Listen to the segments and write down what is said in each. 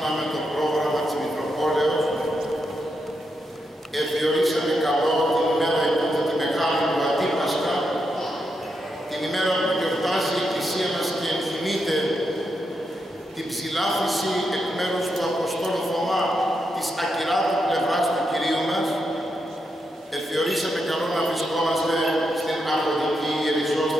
Parlamento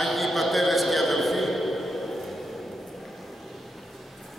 Άγιοι Πατέρες και αδελφοί,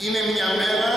είναι μια μέρα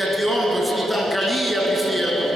γιατί όντως ήταν καλή η απιστία του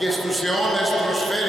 και στους αιώνες προσφέρει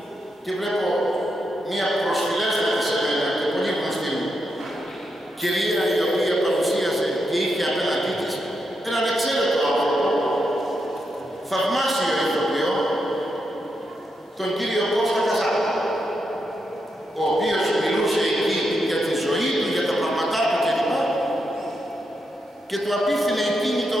και του απίθυνε η τίμη το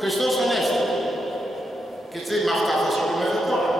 Χριστός Ανέστη. Και έτσι με αυτά θα τώρα.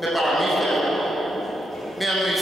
Με παραμύθια, με ανοησία.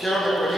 Here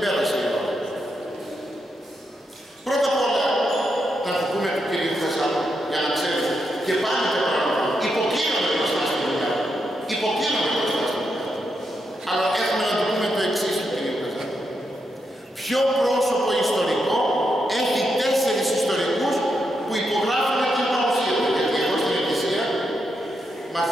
τελειώνω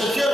Secure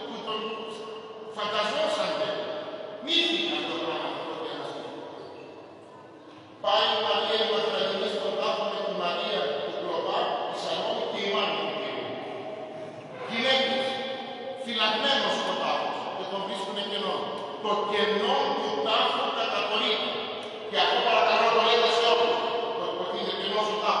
ότι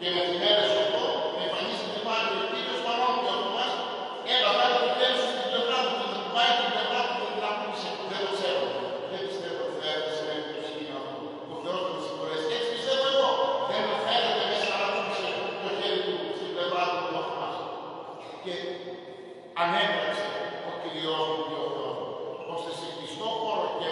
Και με τις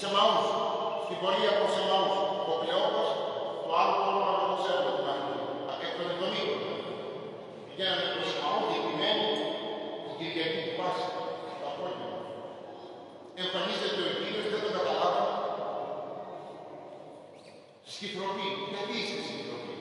Σεμαούς, στην πορεία από Σεμαούς, ο Κλεόπος, το άλλο όνομα δεν το ξέρουμε την άλλη. Εκ των Ιδονίκων. Πηγαίνανε προς Σεμαούς, διεκειμένοι, την Κυριακή του Πάσχα, τα χρόνια. Εμφανίζεται ο δεν τον. Σκυθροπή, γιατί σκυθροπή;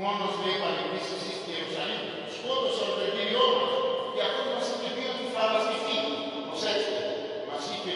Μόνος λέει παρεμβείς εσείς και Ιερουσαλήμ, σκότωσαν τον Κύριο. Και αυτό μας είχε πει ότι θα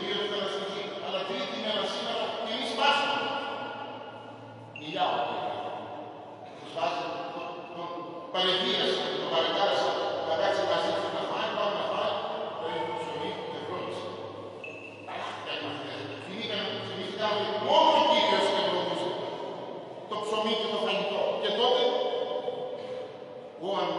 πει ότι θα espacio, e espacio con, con, parecía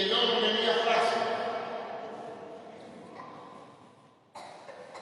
τελειώνω με μία φράση.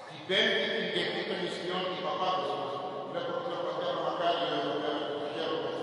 Την πέμπτη την των σκιών οι παπάδες μας, βλέπω την απαντέρα μακάρια εδώ πέρα, το μας,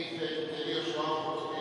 Ήρθε και τελείωσε ο άνθρωπος και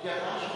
διαβάζω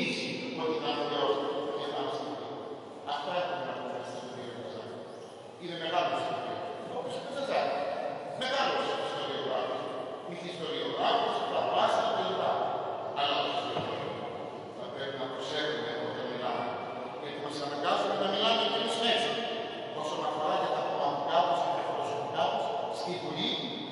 Espírito, quantidade de